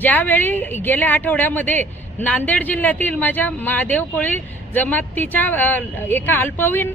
ज्यावेळी गेल्या आठवड्यामध्ये नांदेड जिल्ह्यातील माझ्या महादेव कोळी जमातीच्या एका अल्पवयीन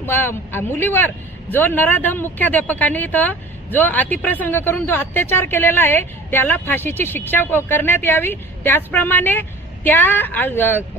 मुलीवर जो नराधम मुख्याध्यापकाने इथं जो अतिप्रसंग करून जो अत्याचार केलेला आहे त्याला फाशीची शिक्षा करण्यात यावी. त्याचप्रमाणे त्या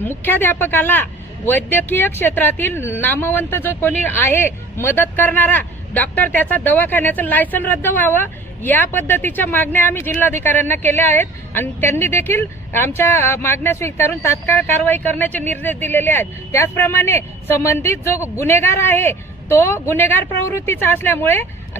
मुख्याध्यापकाला वैद्यकीय क्षेत्रातील नामवंत जो कोणी आहे मदत करणारा डॉक्टर त्याचा दवाखान्याचं लायसन रद्द व्हावं. या पद्धतीच्या मागण्या आम्ही जिल्हाधिकाऱ्यांना केल्या आहेत आणि त्यांनी देखील आमच्या मागण्या स्वीकारून तात्काळ कारवाई करण्याचे निर्देश दिलेले आहेत. त्याचप्रमाणे संबंधित जो गुन्हेगार आहे तो गुन्हेगार प्रवृत्तीचा असल्यामुळे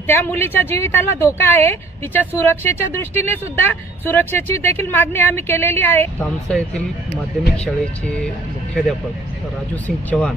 त्या मुलीच्या जीविताला धोका आहे. तिच्या सुरक्षेच्या दृष्टीने सुद्धा सुरक्षेची देखील मागणी आम्ही केलेली आहे. तामसा येथील माध्यमिक शाळेचे मुख्याध्यापक राजू सिंग चव्हाण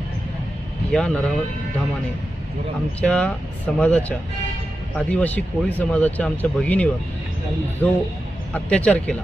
या नराधामाने आमच्या समाजाच्या आदिवासी कोळी समाजाच्या आमच्या भगिनीवर जो अत्याचार केला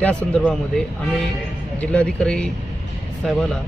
त्या संदर्भामध्ये आम्ही जिल्हाधिकारी साहेबाला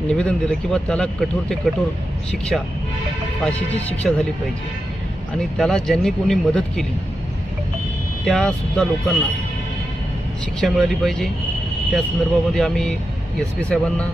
निवेदन दिलं किंवा त्याला कठोर ते कठोर शिक्षा फाशीची शिक्षा झाली पाहिजे. आणि त्याला ज्यांनी कोणी मदत केली त्यासुद्धा लोकांना शिक्षा मिळाली पाहिजे. त्या संदर्भामध्ये आम्ही एस पी साहेबांना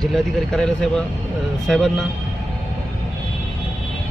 जिल्हाधिकारी कार्यालय साहेबा साहेबांना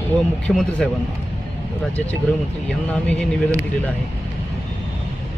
व मुख्यमंत्री साहेबांना राज्याचे गृहमंत्री यांना आम्ही हे निवेदन दिलेलं आहे.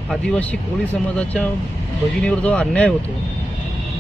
आदिवासी कोळी समाजाच्या भगिनीवर जेव्हा अन्याय होतो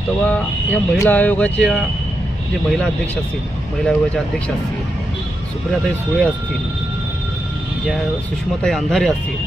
तेव्हा या महिला आयोगाच्या जे महिला अध्यक्ष असतील महिला आयोगाच्या अध्यक्ष असतील सुप्रियाताई सुळे असतील ज्या सुषमाताई अंधारे असतील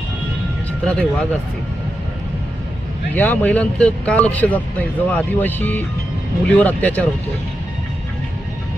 चित्राताई वाघ असतील या महिलांचं का लक्ष जात नाही? जेव्हा आदिवासी मुलीवर अत्याचार होतो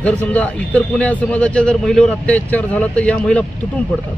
जर समजा इतर कोण्या समाजाच्या जर महिलेवर अत्याचार झाला तर या महिला तुटून पडतात.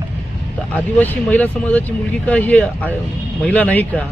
तर आदिवासी महिला समाजाची मुलगी का ही महिला नाही का?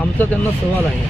आमचा त्यांना सवाल आहे.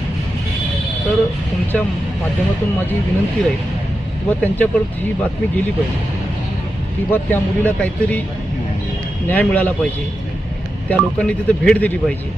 तर तुमच्या माध्यमातून माझी विनंती राहील किंवा त्यांच्यापर्यंत ही बातमी गेली पाहिजे किंवा त्या मुलीला काहीतरी न्याय मिळाला पाहिजे त्या लोकांनी तिथं भेट दिली पाहिजे.